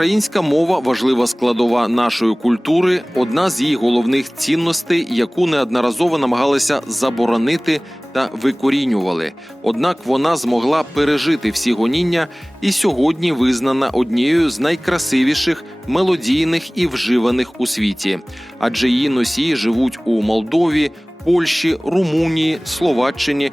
Українська мова важлива складова нашої культури, одна з її головних цінностей, яку неодноразово намагалися заборонити та викорінювали. Однак вона змогла пережити всі гоніння і сьогодні визнана однією з найкрасивіших, мелодійних і вживаних у світі, адже її носії живуть у Молдові. Польщі, Румунії, Словаччині,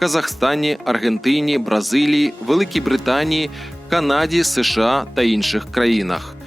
Казахстані, Аргентині, Бразилії, Великій Британії, Канаді, США та інших країнах.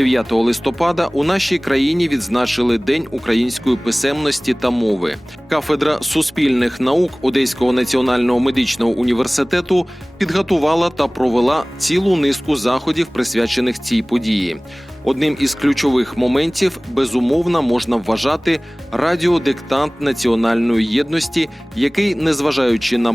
9 листопада у нашій країні відзначили День української писемності та мови. Кафедра суспільних наук Одеського національного медичного університету підготувала та провела цілу низку заходів, присвячених цій події. Одним із ключових моментів безумовно можна вважати радіодиктант національної єдності, який, незважаючи на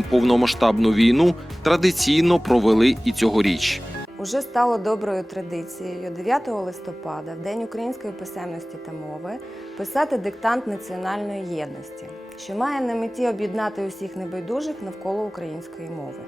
повномасштабну війну, традиційно провели і цьогоріч. Уже стало доброю традицією 9 листопада, в День української писемності та мови, писати диктант національної єдності, що має на меті об'єднати усіх небайдужих навколо української мови.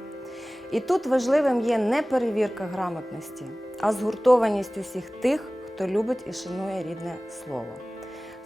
І тут важливим є не перевірка грамотності, а згуртованість усіх тих, хто любить і шанує рідне слово.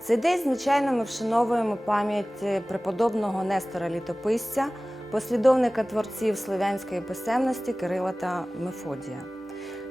В цей день, звичайно, ми вшановуємо пам'ять преподобного Нестора Літописця, послідовника творців слов'янської писемності Кирила та Мефодія.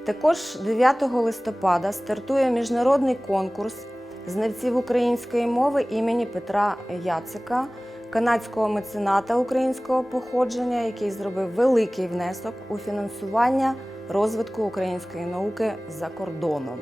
Також 9 листопада стартує міжнародний конкурс знавців української мови імені Петра Яцика, канадського мецената українського походження, який зробив великий внесок у фінансування розвитку української науки за кордоном.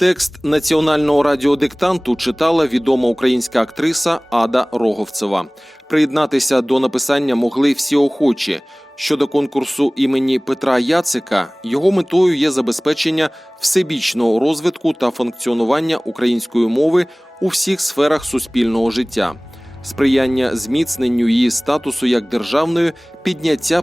Текст національного радіодиктанту читала відома українська актриса Ада Роговцева. Приєднатися до написання могли всі охочі. Щодо конкурсу імені Петра Яцика, його метою є забезпечення всебічного розвитку та функціонування української мови у всіх сферах суспільного життя. Сприяння зміцненню її статусу як державної, підняття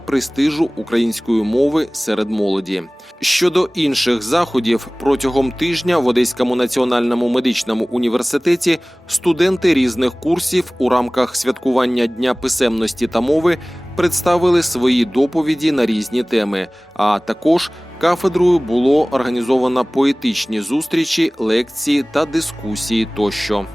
престижу української мови серед молоді. Щодо інших заходів, протягом тижня в Одеському національному медичному університеті студенти різних курсів у рамках святкування Дня писемності та мови представили свої доповіді на різні теми. А також кафедрою було організовано поетичні зустрічі, лекції та дискусії тощо.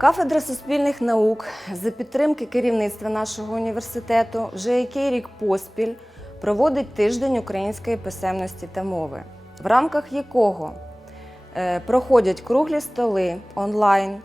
Кафедра суспільних наук за підтримки керівництва нашого університету вже який рік поспіль проводить тиждень української писемності та мови, в рамках якого е, проходять круглі столи онлайн,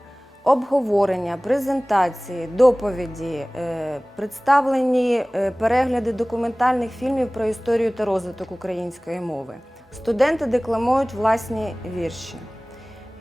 обговорення, презентації, доповіді, е, представлені е, перегляди документальних фільмів про історію та розвиток української мови. Студенти декламують власні вірші.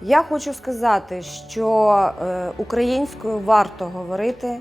Я хочу сказати, що е, українською варто говорити,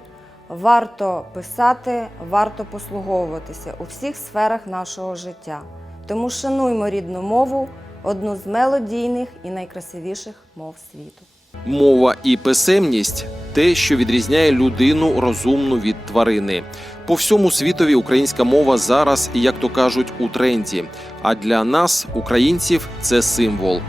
варто писати, варто послуговуватися у всіх сферах нашого життя. Тому шануймо рідну мову, одну з мелодійних і найкрасивіших мов світу. Мова і писемність те, що відрізняє людину розумну від тварини. По всьому світові українська мова зараз, як то кажуть, у тренді. А для нас, українців, це символ,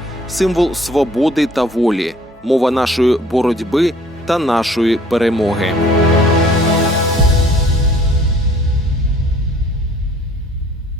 символ свободи та волі, мова нашої боротьби та нашої перемоги.